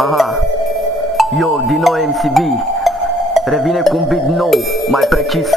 Aha, eu din nou MCB Revine cu un beat nou, mai precis.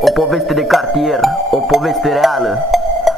O poveste de cartier, o poveste reală.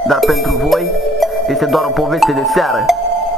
Dar pentru voi este doar o poveste de seară.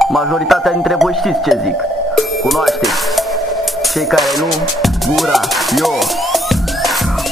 Majoritatea dintre voi știți ce zic. Cunoașteți. Cei care nu, gura, eu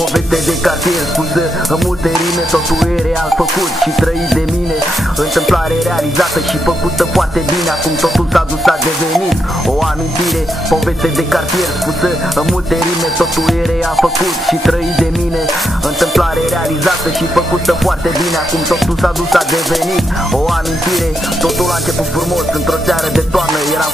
Poveste de cartier spusă în multe rime Totul e real făcut și trăit de mine. Întâmplare realizată și făcută foarte bine. Acum totul s-a dus, a devenit o amintire. Poveste de cartier spusă în multe rime Totul e real făcut și trăit de mine. Întâmplare realizată și făcută foarte bine. Acum totul s-a dus, a devenit o amintire. Totul a început frumos într-o seară de toamnă. Eram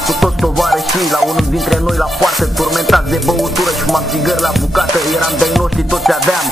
cu toți și la unul dintre noi la poartă Turmentat de băutură. și fumam țigări la bucată Eram de noștri toți aveam.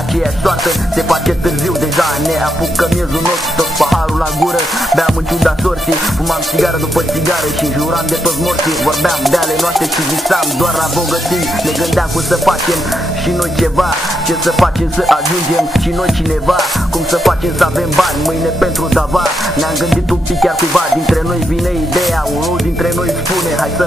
Aceeași soartă Se face târziu deja ne apucă miezul nostru Tot paharul la gură. Beam în ciuda sorții Fumam țigară după țigară și juram de toți morții. Vorbeam de ale noastre și visam doar la bogății. Ne gândeam cum să facem și noi ceva Ce să facem să ajungem? Și noi cineva Cum să facem să avem bani? Mâine pentru dava Ne-am gândit un pic chiar cuiva. Dintre noi vine ideea Unul dintre noi spune Hai să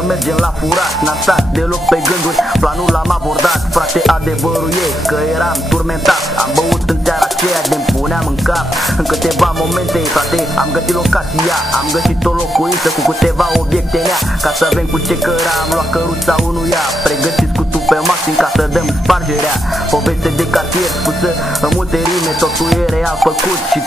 mergem la furat. N-am stat deloc pe gânduri Planul l-am abordat. Frate adevărul e că eram turmentat. Am băut în seara aceea de puneam în cap. În câteva momente frate am găsit locația. Am găsit o locuință cu câteva obiecte nea Ca să avem cu ce căra Am luat căruța unuia. Pregătiți cu tu pe maxim ca să dăm spargerea. Poveste de cartier spusă în multe rime Totul e real făcut și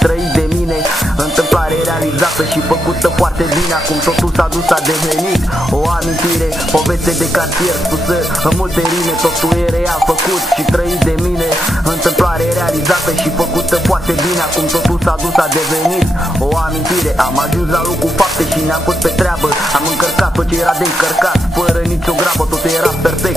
trăit de mine. Întâmplare realizată și făcută foarte bine. Acum totul s-a dus, a devenit o amintire. Poveste de cartier spusă în multe rime Totul e real făcut și trăit de mine. Întâmplare realizată și făcută foarte bine. Acum totul s-a dus, a devenit o amintire. Am ajuns la locul fapte și ne-am pus pe treabă. Am încărcat tot ce era de încărcat Fără nicio grabă, totul era perfect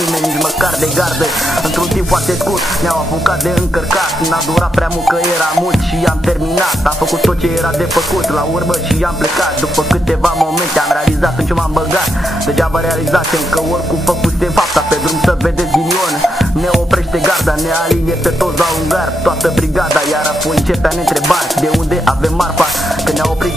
frică de mine, nici măcar de gardă. Într-un timp foarte scurt ne-au apucat de încărcat. N-a durat prea mult că era mult și am terminat. Am făcut tot ce era de făcut. La urmă și am plecat. După câteva momente am realizat în ce m-am băgat. Degeaba realizasem că oricum făcuse fapta Pe drum să vedeți ghinion. Ne oprește garda, ne alinie pe toți la un gard. Toată brigada, iar apoi începe a ne întreba De unde avem marfa, că ne-a oprit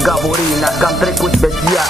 gavorii Ne-a cam trecut bestia,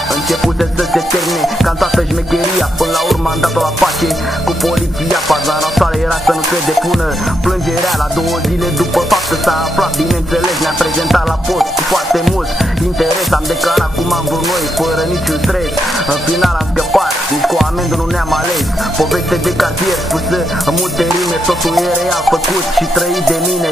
începuse să se termine Cam toată șmecheria, până la urmă am dat-o la pace Cu poliția, faza noastră era să nu se depună. Plângerea la două zile după faptă s-a aflat Bineînțeles, ne-am prezentat la post cu foarte mult interes Am declarat cum am vrut noi, fără niciun stres În final am scăpat, nici cu amendă nu ne-am ales. Poveste de cartier spusă în multe rime Totul e real făcut și trăit de mine.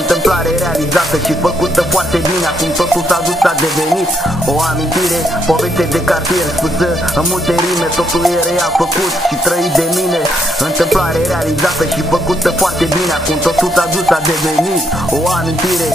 Întâmplare realizată și făcută foarte bine Acum totul s-a dus, a devenit o amintire. Poveste de cartier spusă în multe rime Totul e real făcut și trăit de mine. Întâmplare realizată și făcută foarte bine Acum totul s-a dus, a devenit o amintire